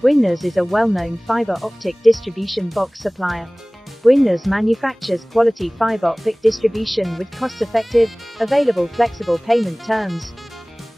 Bwinners is a well-known fiber optic distribution box supplier. Bwinners manufactures quality fiber optic distribution with cost-effective, available flexible payment terms.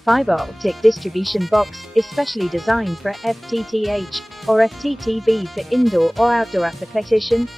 Fiber optic distribution box is specially designed for FTTH or FTTB for indoor or outdoor application.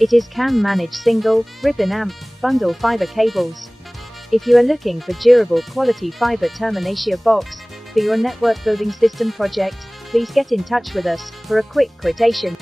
It is CAN manage single, ribbon amp, bundle fiber cables. If you are looking for durable quality fiber termination box for your network building system project, please get in touch with us for a quick quotation.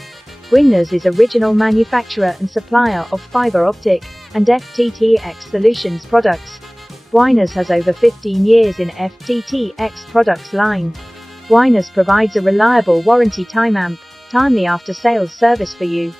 Bwinners is original manufacturer and supplier of fiber optic and FTTX solutions products. Bwinners has over 15 years in FTTX products line. Bwinners provides a reliable warranty time amp, timely after sales service for you.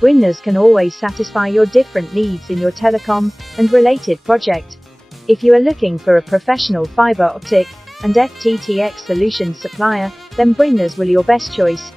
Bwinners can always satisfy your different needs in your telecom and related project. If you are looking for a professional fiber optic and FTTX solutions supplier, then Bwinners will your best choice.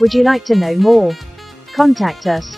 Would you like to know more? Contact us